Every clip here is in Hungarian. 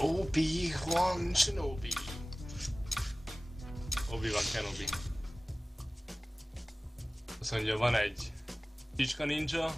Obi-Wan Shinobi. Obi-Wan Kenobi. Azt mondja, van egy Csicska Ninja,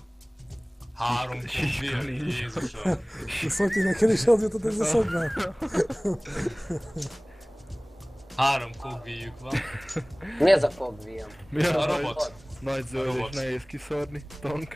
három Ninja. Jézusom. Szolti neked is az jutott ez a szobban. Három kogbijuk van. Mi ez a kogviam? Mi A a robot. nagy zöld és robot. nehéz kiszórni? Tank.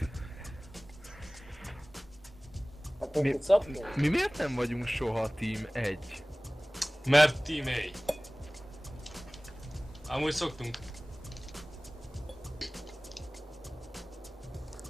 Hát Mi-? Mi miért nem vagyunk soha Team 1? Mert Team A. Amúgy szoktunk.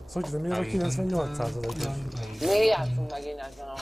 Szolti, de mi a 98 százalékos? Mi játszunk megint ezen a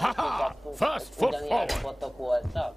foot ugyanilyen forward. robotok voltak?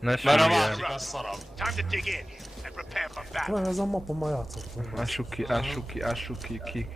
Ne Mert a másik az szarabb. Time to dig in and prepare for battle. Olyan, ez a mapon már játszottunk. Ássuk ki, ássuk ki, ássuk ki, ki.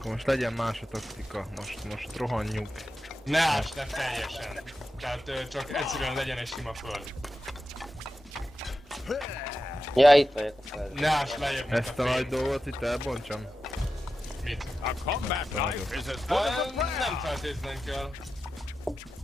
Akkor most legyen más a taktika, most, most rohanjuk. Ne ásd le teljesen. Tehát ö, csak egyszerűen legyen egy sima föld. Ja, itt vagyok a föld. Ne ásd lejjebb, mint Ezt a nagy fény. dolgot itt elbontsam? Mit? A combat knife is as good a nem prayer. feltétlenül kell.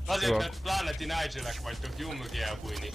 Azért, Jó. mert pláne ti Nigelek vagytok, jó mögé elbújni.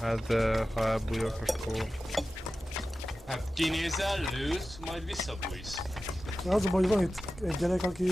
Hát de ha elbújok, akkor... Hát kinézel, lősz, majd visszabújsz. De az a baj, van itt egy gyerek, aki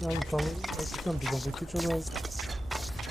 nem tudom, azt nem tudom, hogy kicsoda az.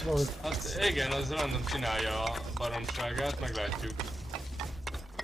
Valahogy Hát igen, az random csinálja a baromságát, meglátjuk.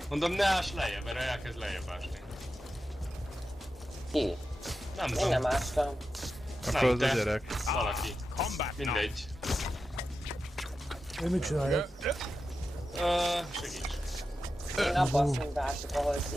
Mondom, ne ás lejjebb, erre elkezd lejjebb ásni. Ki? Nem Én tudom, nem ástam. Akkor az a gyerek. valaki. Mindegy. Én mit csináljak? Ö, segíts. Én abban a szintbe ások, ahol ti.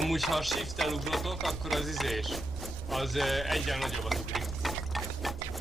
Amúgy ha a shift-tel ugrotok, akkor az izés. Az ö, egyen nagyobbat ugrik.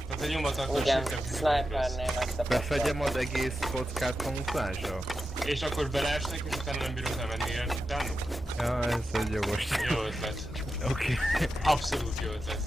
Tehát a nyomat akkor Igen, snipernél megtapasztaltam. Befegyem az egész kockát kamuflázsal? És akkor beleesnek, és utána nem bírod elmenni ért utánuk? Ja, ez egy jogos. Jó ötlet. Oké. Abszolút jó ötlet.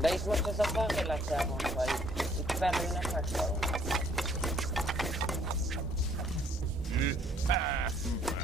De itt most ez a bug lesz elmondva, itt, itt felülnek meghalunk.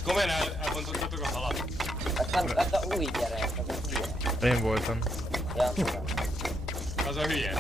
Komolyan el, elbontottatok a halat? Hát nem, ez a új gyerek, ez a hülye. Én voltam. Ja, tudom. Az a hülye.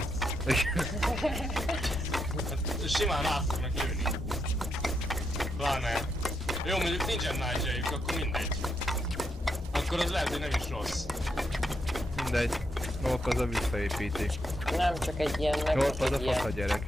Hát simán rá fognak lőni. Pláne. Jó, mondjuk nincsen nigel akkor mindegy. Akkor az lehet, hogy nem is rossz. Mindegy. Nolp az a visszaépíti. Nem, csak egy ilyen, Nolp az a ilyen... fasz a gyerek.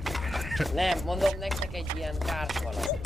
Nem, mondom nektek egy ilyen társ valami.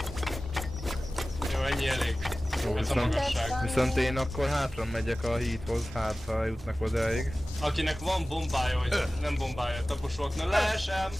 Jó, ennyi elég. Jó, a viszont, viszont én akkor hátra megyek a híthoz, hát ha jutnak odáig. Akinek van bombája, vagy nem bombája, taposóknál leesem.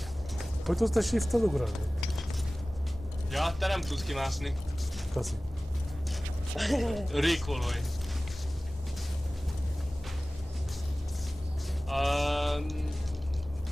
Hogy tudsz te shift-tel ugrani? Ja, te nem tudsz kimászni. Köszi. Rékololj. Um,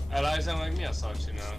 Eliza meg mi a szar csinál?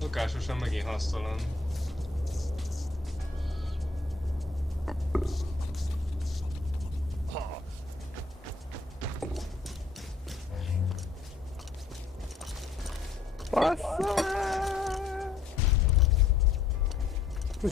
Szokásosan megint hasztalan.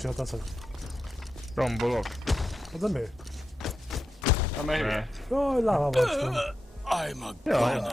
Mit csináltál, hogy? Rombolok. De mi? Amely hülye. Jaj, lávával estem. I'm a Ja,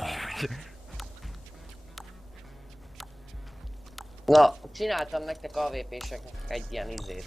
Na, csináltam nektek AVP-seknek egy ilyen izét.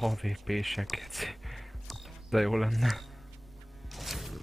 HVP-sek. De jó lenne.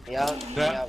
Ja, De- ja.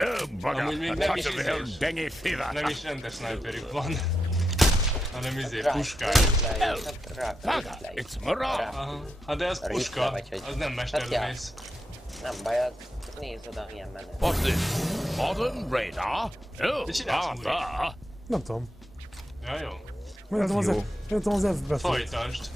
oh, bugger. Amúgy még nem touch is dengue fever. Nem is rendes sniperük van. Hanem izé, hát rájuk. it's. Aha. Hát de Rifle puska, vagy hogy- az nem mesterlövész. Nem baj, az nézd oda milyen menő. What's this? Modern radar? Oh, Arthur. Nem tudom. Ja, jó. Nem tudom az, jó. F- az F betűt. Folytasd.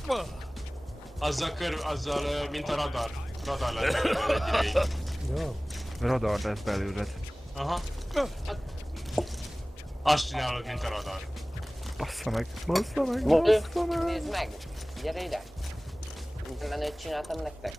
Azzal kör, azzal, mint a radar. Radar lett belőle egy ideig. Ja. Radar lesz belőled. Aha. Hát, azt csinálod, mint a radar. Bassza meg, bassza meg, bassza meg. Nézd meg! Gyere ide! Milyen menőt csináltam nektek?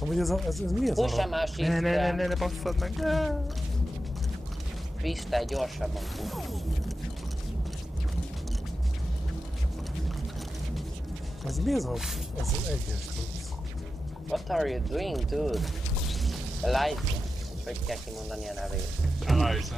Amúgy ez, a, ez, ez mi ez Hússa a... már Ne, ne, ne, ne, ne, basszad meg. Ne. Pisztel gyorsabban. Az mi az a... Az az egyes. What are you doing, dude? Eliza. Hogy kell kimondani a nevét? Eliza.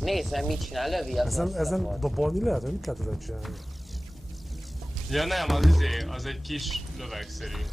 Nézd meg, mit csinál, lövi az Ezen, ezen dobolni lehet? Vagy mit lehet ezen csinálni? Ja nem, az izé, az egy kis lövegszerű.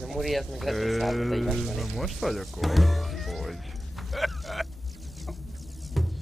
De Muri, ez meg lesz Ö, a század egy mesmelik. most vagyok ott?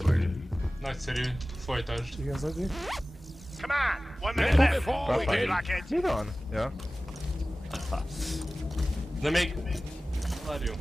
Hogy? Nagyszerű, folytasd. Igaz, Agyi? Come on, one minute left. before we Papa. get Blockheads. Mi van? Ja. De még... Várjunk.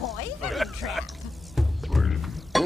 Poison trap.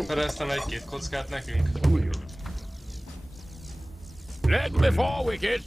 Szereztem egy-két kockát nekünk. Let before wicked.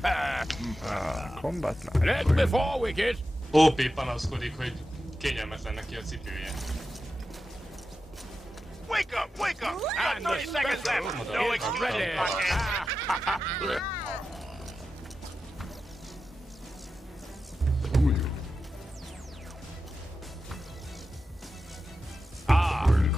Ah, combat. Let before wicked. OP panaszkodik, hogy kényelmetlen neki a cipője. Wake up, wake up. Got the 30 seconds left. No is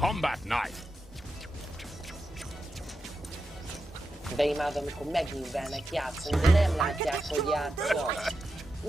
combat knife. De imádom, amikor megnyilvelnek játszani, de nem látják, hogy játszol.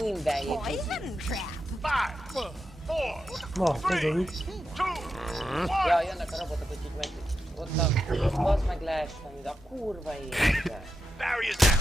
Inveljék. Poison trap. Five, four, Na, kezdődik. two, Ja, jönnek a robotok, hogy így meg... Ott a... Az meg leestem, mint a kurva életbe. barriers down.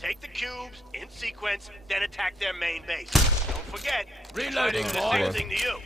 Take the cubes in sequence, then attack their main base. Don't forget, Reloading, the same thing to you.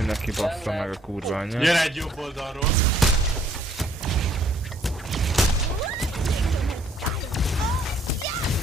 Mindenki bassza meg a kurva anyját. Jön egy jobb oldalról.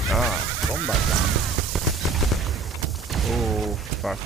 Ah, knife. Oh, fuck.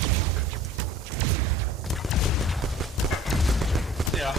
Ja.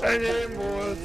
Enyém volt!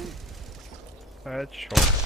Egy sok.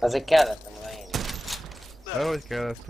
Azért kellettem volna én. Dehogy kellett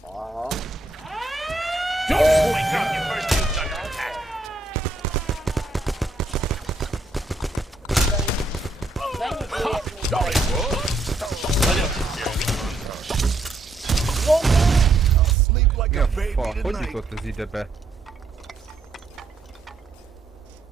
Aha. Wake up, your first cube's under attack. Mennyit érek még Sorry, meg? Wolf. Nagyon kicsi Mi a fa? Hogy jutott ez ide be?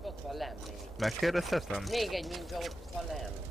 Ott van még. Megkérdezhetem? Még egy ninja ott van lenn.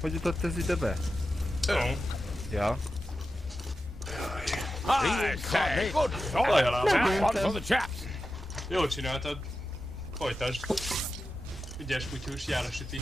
Hogy jutott ez ide be? Oh. Ja. Jól csináltad. Folytasd. Ügyes kutyus, jár a süti.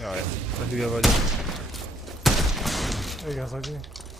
Jaj, de hülye vagyok. Igaz, Agyi.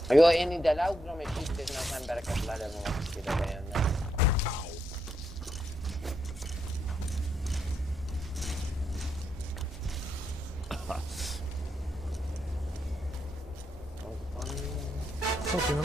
Jó, én ide leugrom és itt az embereket lerevom, akik ide bejönnek.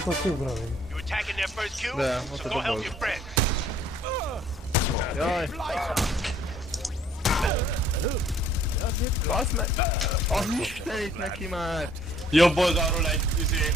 Szoki, nem tudod kiugrani. You're attacking their first cube, Yeah, so what's go the help ball? your friends. Jaj! Basz meg! A istenit neki már! Jobb oldalról egy izé.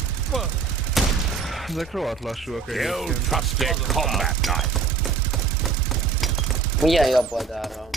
Ezek rohadt lassúak You egyébként. trusty combat knife. Milyen jobb oldalról?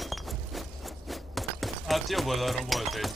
Hát jobb oldalról volt egy.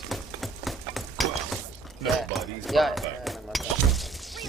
De... Ja, nem az.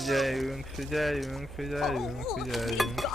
Figyeljünk, figyeljünk, figyeljünk, figyeljünk. Go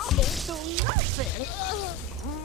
to nothing.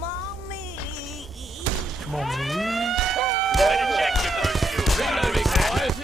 Mommy. Mami. Better check your first cube. Reloading, boys.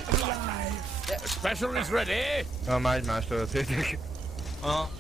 The special is ready. Na, már egymást öltétek. Aha.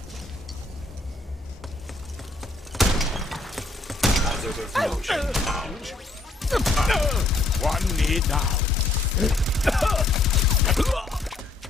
One knee down.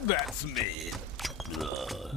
That's me.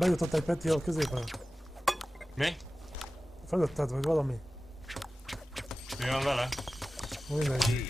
Bejutott egy Peti a középen. Mi? Fölötted vagy valami. Mi van vele? Mindegy.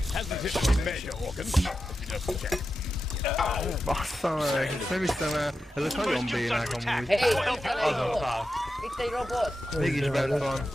Bassza meg, ezt nem hiszem el. Ezek nagyon bénák amúgy. Hey, Azon robot! fál. Itt egy robot! Mégis bent van.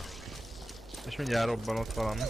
És mindjárt robban ott valami.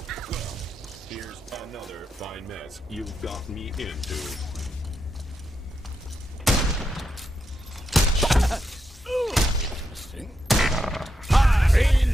Here's another fine mess you've got me into.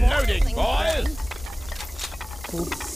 Reloading, boys. Ups.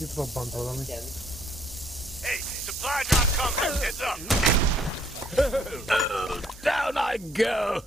Itt robbant valami. Igen. Hey, supply drop coming. Heads up. I go.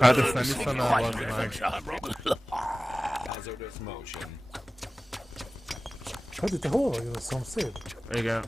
Hát ezt nem hiszem el, Quite bazd an meg. adventure. Hazardous motion. Peti, te hol vagy ez a szomszéd? Igen.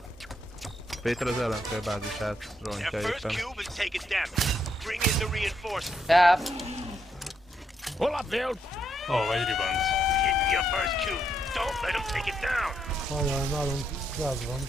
Péter az ellenfél bázisát rontja Their first éppen. cube has taken damage. Bring in the reinforcements. Help! Pull up, Bill. Ó, vagy ribant. Get your first cube. Don't let them take it down. Ajaj, nálunk gáz van.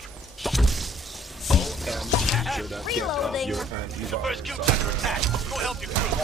OM should have kept up your First cube's antivirus. under attack. Go help your crew.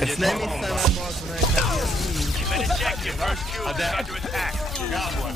Ezt nem hiszem el, bazd meg, hát ilyen nincs. You better check your first cube is under attack. Gábor,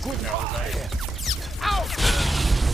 kurva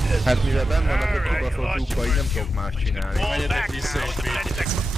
nagy dobtam, és egy ninjával szemben oda néztünk el hozzá. Hát mivel benn vannak a kibaszott lyukba, így nem tudok más csinálni. Fall Menjetek back vissza now. és The védjetek. medics-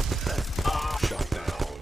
Shut down.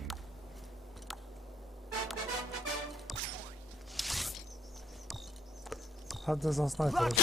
Hát ez a sniperes.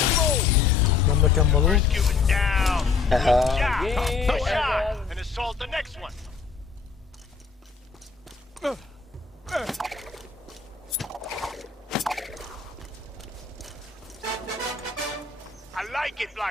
Nem nekem való. First cube is down. Haha, Job. jé, Good ez shot. az. And assault the next one.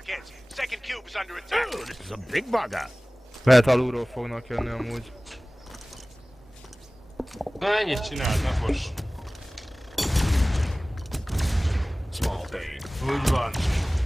Like it, blockheads. Second cube is under attack. Oh, this is a big bugger. Lehet alulról fognak jönni amúgy. Na ennyit csináld, ne foss. Small pain. Úgy van.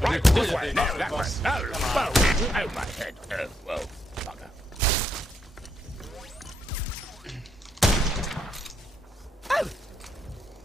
Azért This fogjaték way. No, el, that way. bassz. No, whoa. Oh, my head. Oh, whoa. Bugger.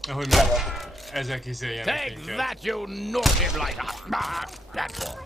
Ahogy meg ezek izéljenek Take minket. that, you naughty blighter. Ah, that's all.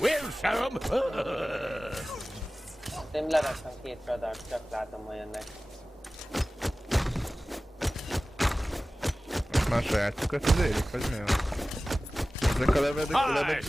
we'll show 'em. Én levettem két radart, csak látom, hogy jönnek. Már sajátukat az élik, vagy mi van? Ezek a levedek, I levedek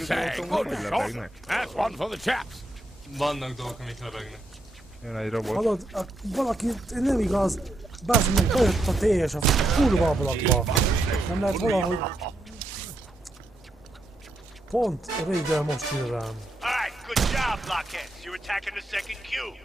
hogy lebegnek? That's one for the chaps. Vannak dolgok, amik lebegnek. Jön egy robot. Hallod, a, valaki, nem igaz, bázd meg, bejött a TS a kurva ablakba. Nem lehet valahogy... Pont Raidel most jön rám. All right, good job, blockheads. You're attacking the second cube.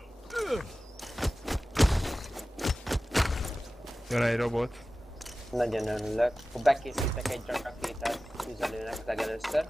Jön egy robot. Nagyon örülök. Bekészítek egy rakétát tüzelőnek legelőször.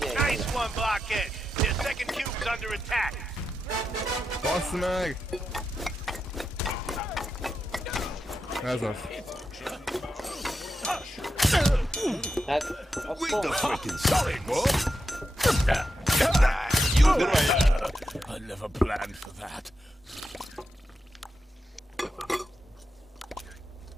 Nice one, blockhead. Their second cube's under attack. Basz meg! Ez az. Hát, azt mondom, Sorry, Bob. I never planned for that.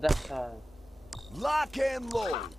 de szar. Lock and load.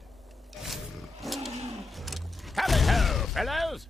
Come ho, fellows.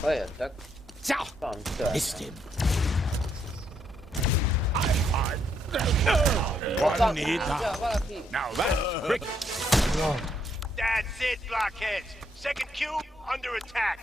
Hol jöttök? So, Van, tört. missed him. I, I, one need Ja, that. valaki. Now that's tricky. Ja, That's it, blockheads. Second cube under attack.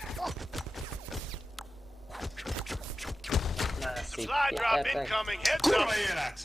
Mászik. Slide drop Értek? incoming. Heads Kurva up. élet!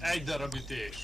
Egy darab ütés.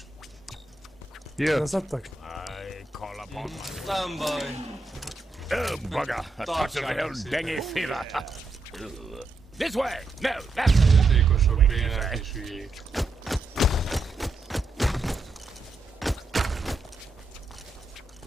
Jött. leszettek? I call upon my Nem baj. oh bugger, a touch of the Tartsák old szépen. dengue fever. this way. No, that's Játékosok bének és hülyék.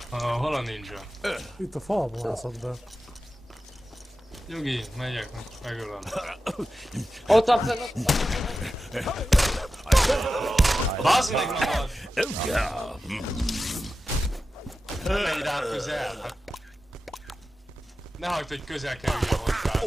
Ah, hol a ninja? Itt a falban mászott be. Nyugi, megyek, megölöm. Ott van, ott van. Bazd meg magad! oh yeah. Nem menj rá közel! Hát... Ne hagyd, hogy közel kerüljön hozzá.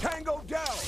Tango down.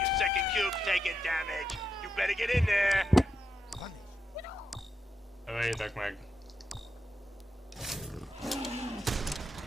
Your second cube's taking damage. You better get in there. Öljétek meg.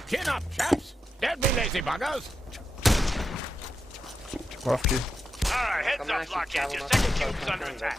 Chin up, chaps. Don't be lazy buggers. Basz ki. All right, A heads up, másik blockheads. Your csávon second azt cube's under attack.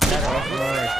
Basz meg.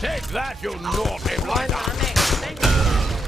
Take that, you naughty blighter.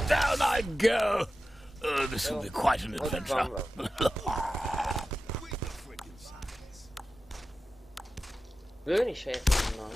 Down I go. Oh, this will be quite an Ott adventure. van. Lőni se ért onnan.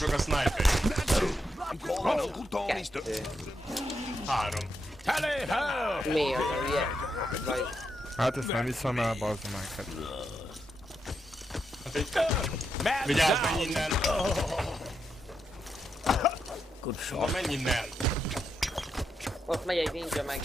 sok a sniper. On Uncle Tony's to... Kettő. Három. Tally ho! Mi az a hülye? Vagy... Hát ezt nem viszem el, bazd meg. Hát. Hát egy... Man Vigyázz, menj down! innen! Good Na, shot. menj innen! Ott megy egy ninja meg.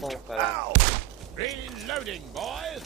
Konferál. Ow! Reloading, boys!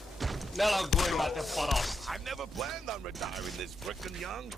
Ne laggolj már, te paraszt! I've never planned on retiring this frickin' young.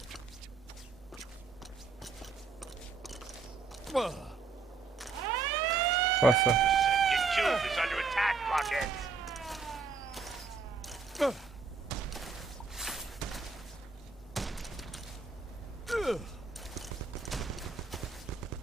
Under attack, blockheads.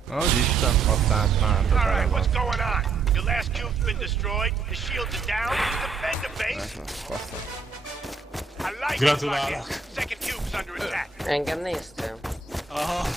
Az Isten faszát már, de All right, what's going on? Your last cube's been destroyed. The shields are down. Defend the base. I like it, Gratulálok. Second cube's under attack. Engem néztél? Aha,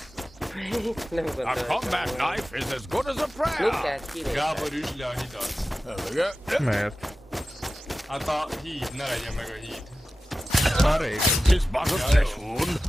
A combat knife is as good as a prayer. Gábor üsd le a hidat. Miért? Hát a híd, ne legyen meg a híd. Már rég. A flesh wound.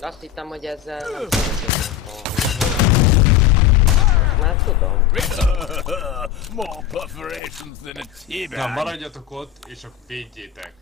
Azt hittem, hogy ezzel nem Már tudom. More perforations than a Na, teabag. maradjatok ott, és akkor védjétek.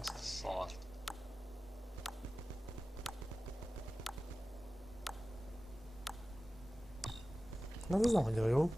Azt a szart. Na ez nem annyira jó.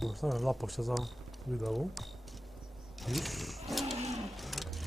Most nagyon lapos ez a videó.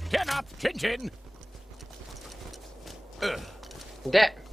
Chin up, chin chin. De...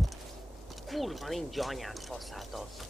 Kurva ninja anyát faszát az.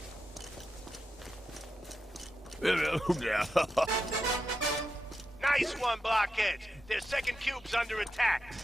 Nice one, blockheads. Their second cube's under attack.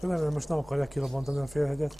Remélem most nem akarják kirobbantani a félhegyet.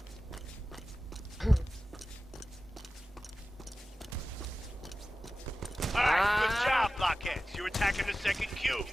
All right, good job, blockheads. You're attacking the second cube.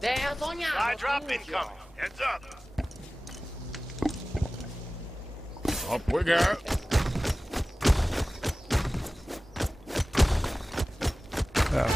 De az anyám! Fly az drop ninja. incoming. Heads up. Up we go. Ja,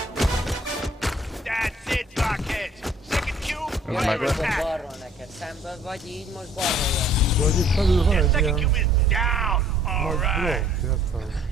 That's it, blockheads. Second cube Ez under meg lesz. Vagy attack. Balról neked szemből vagy így, most balról jön. Vagy itt felül van Your egy second ilyen cube is down. All nagy right. blokk, értem.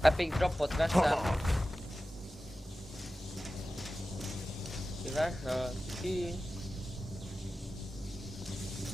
Epic dropot vettem. Kiveszel ki.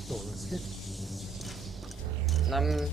Jó lesz ki. Nem...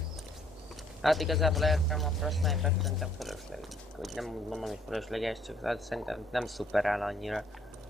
Hát igazából értem a Sniper szerintem fölösleg. Hogy nem mondom, hogy fölösleges, csak hát szerintem nem szuperál annyira.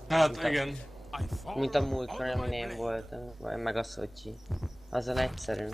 Hát igen. I thought Mint a my ami én volt, vagy meg a Szocsi. Azon egyszerű.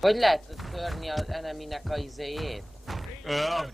Hogy lehet törni az eneminek a izéjét?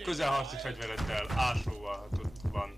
Közelharci fegyvereddel, ásóval, ha tud, van.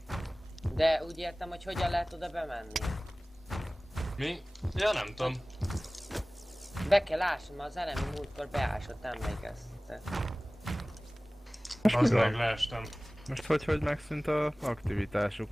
De úgy értem, hogy hogyan lehet oda bemenni. Mi? Ja, nem tudom. Be kell ásni, mert az enemi múltkor beásott, emlékeztek. most Az mi meg leestem. Most hogy, hogy megszűnt a aktivitásuk?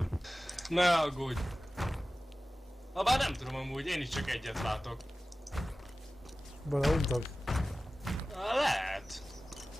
Ne aggódj. Ha bár nem tudom amúgy, én is csak egyet látok. Beleuntak. Á, Lehet.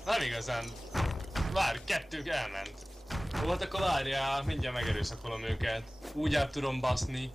Nem igazán. Várj, kettők elment. Volt, akkor várjál, mindjárt megerőszakolom őket. Úgy át tudom baszni.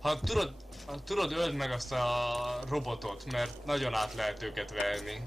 Ha tudod, ha tudod, öld meg azt a robotot, mert nagyon át lehet őket verni.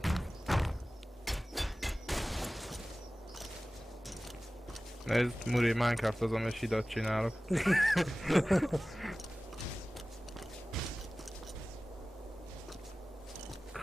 Nézd, Muri, Minecraftozom és hidat csinálok.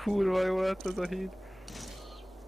Kurva jó lett ez a híd.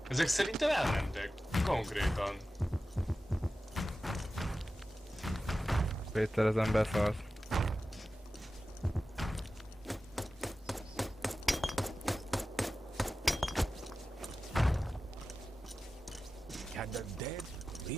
Ezek szerintem elmentek. Konkrétan. Péter, ezen beszarsz.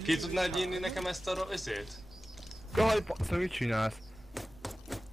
Ki tudnád nyírni nekem ezt a összét? Jaj, basz, mit csinálsz?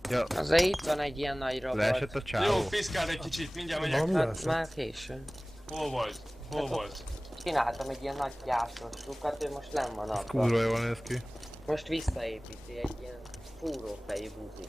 Ja, Azért itt van egy ilyen nagy robot. leesett a Jó, csávó. piszkál egy kicsit, mindjárt megyek. Hát már késő. Hol volt? Hol volt? Csináltam egy ilyen nagy gyászos lukat, ő most nem van abban. Kurva jól néz ki. Most visszaépíti egy ilyen fúrófejű buzi.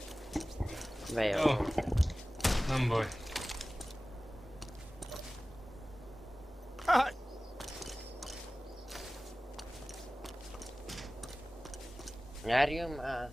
Jó, Bejön. nem baj. Ah, Nyerjünk már.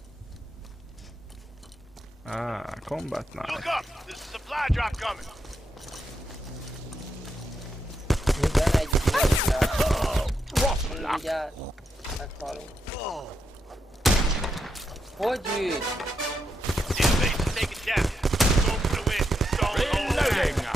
Ah, combat knife. Look up! There's a supply drop coming! Minden egy Ross, luck. Vigyázz, meghalunk. Hogy üt? The base is taking damage. Go for the win. Don't hold Reloading. Back.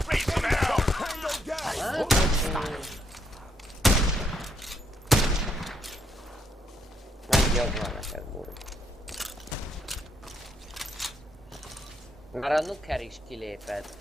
Raise some hell! Meg jobb van neked, buri. Már a nuker is kilépett.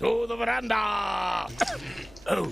To the veranda! oh,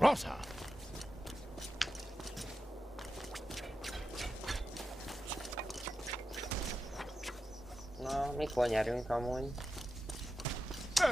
Rossa. Na, mikor nyerünk amúgy?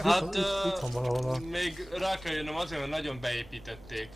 Hát, Itt, itt van valahol a... még rá kell jönnöm azért, mert nagyon beépítették.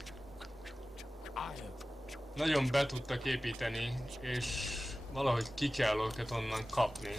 Nagyon be tudtak építeni, és valahogy ki kell őket onnan kapni.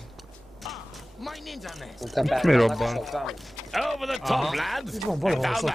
Utána Mi robban? Over the top, lads. Itt van valahol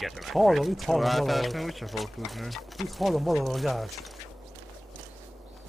get the Hallom, itt A hallom valahol. váltásni úgyse fog tudni. Itt hallom valahol a gyás.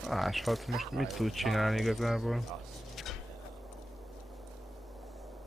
Áshat, most mit tud csinálni igazából?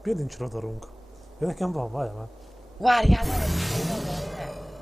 Miért nincs radarunk? Ja, nekem van, várjál már. Várjál,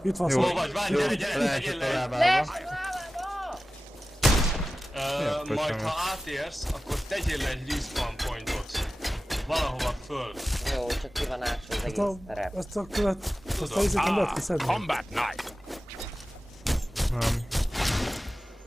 Itt van Jó. Hol szó. vagy? Várj, gyere, gyere, gyere, gyere! Majd ha átérsz, akkor tegyél le egy respawn pointot. Valahova föl. Jó, csak ki van ásva az Ezt egész a, terep. ezt a követ, ezt a izéken lehet Ah, kiszedni. combat knife. Nem.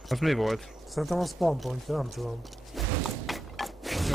Az mi volt? Szerintem a spawn pointja, nem tudom.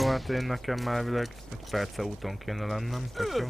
Jó, hát én nekem már elvileg egy perce úton kéne lennem, tök jó.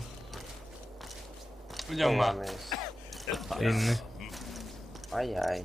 Ugyan már. Inni. Ajjaj.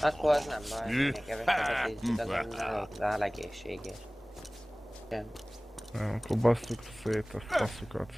Akkor az nem baj, minél kevesebbet ízzik, az minden rá egészséges. Igen. Jó, akkor basszuk szét a faszukat.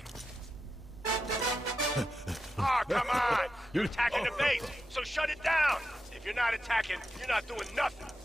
Ah, come on! You're attacking the base, so shut it down! If you're not attacking, you're not doing nothing!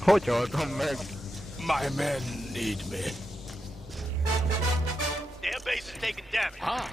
Hogy haltam meg? My men need me. Their base is taking damage. Ah,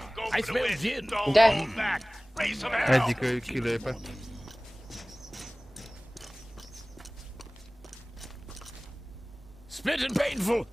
hell! Egyik őjük kilépett. Split and painful.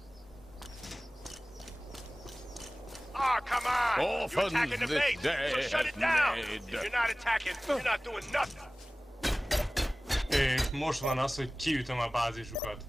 Ah, come on! You're Orphans attacking the base, so shut it down! made- If you're not attacking, you're not doing nothing! És most van az, hogy kiütöm a bázisukat.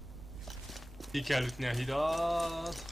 Ki kell ütni a hidat.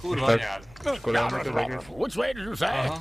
Kurva anyád. Az egész. Which way did you say? Aha.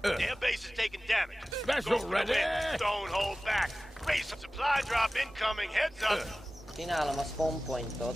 Their base is taking damage. Special ready. Don't hold back. Raise supply drop incoming. Heads up. Csinálom a spawn pointot.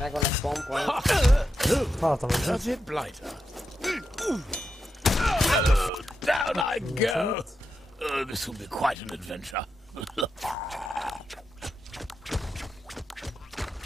Megvan a spawn point. Találtam egyet. Does it blighter? Down I go. Oh, this will be quite an adventure.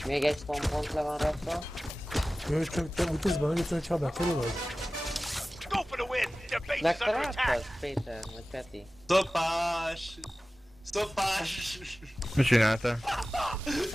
Még egy spawn pont le van rakva. Ő csak te win. Their base is under Megtaláltad. Péter, vagy Peti? Szopás! Szopás! Mit csináltál?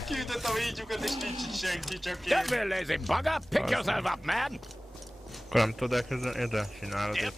Kiütöttem a ígyukat és nincs itt senki, csak én. be a lazy bugger. Pick yourself up, man. Akkor nem tudod elkezdeni? Ide, csinálod Csak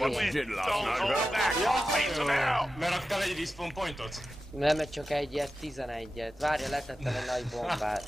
én did last night, hell. Mert raktál egy respawn pointot? Nem, csak egyet, 11-et. Várja, letettem egy nagy bombát.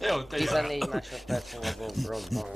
Jó, te 14 másodperc múlva robban.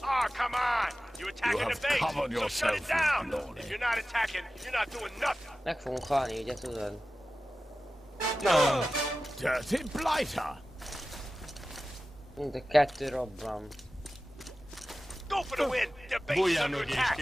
Ah, come on. You're attacking You the have base, covered so shut it yourself down. If you're not attacking, you're not doing nothing. Meg fogunk halni, ugye tudod? Nem. Dirty blighter. Mind a kettő robban. Go for the win. Their base under attack.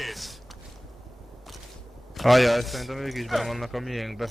Ajjaj, szerintem ők is benn vannak a miénkbe.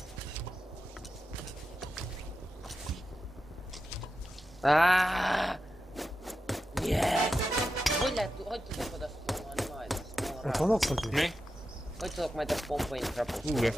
Ah! Yes! Hogy lehet, hogy tudok oda spawnolni majd? Ott vannak szaki? Mi? Hogy tudok majd a pompain trapot? Hú, Ö, egy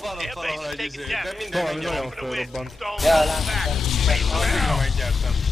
van ott valahol egy izé, de minden megnyom. nagyon fölrobbant. Ja, látom. meggyertem.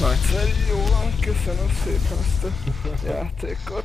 Nagyszerű, jó van, köszönöm szépen ezt a játékot.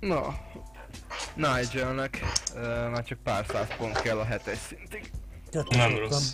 Na, Nigelnek uh, már csak pár száz pont kell a hetes szintig. Nem rossz.